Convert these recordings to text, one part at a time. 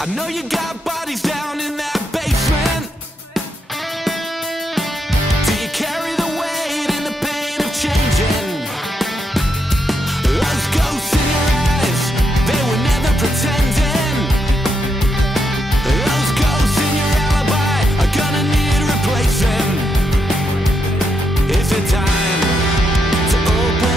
I know you got bodies down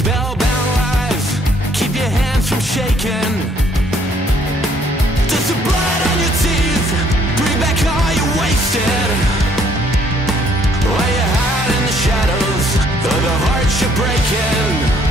Spellbound lies, keep your hands from shaking. Does the blood on your teeth bring back all you wasted? While you hide in the shadows of the hearts you're breaking.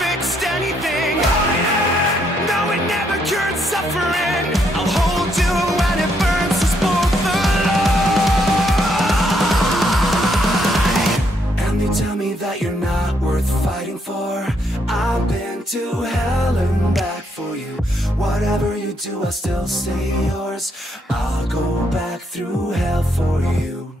do I still stay yours? I'll go back through hell for you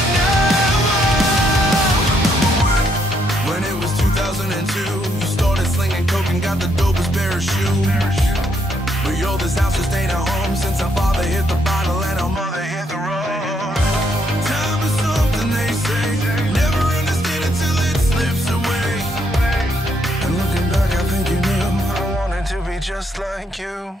think you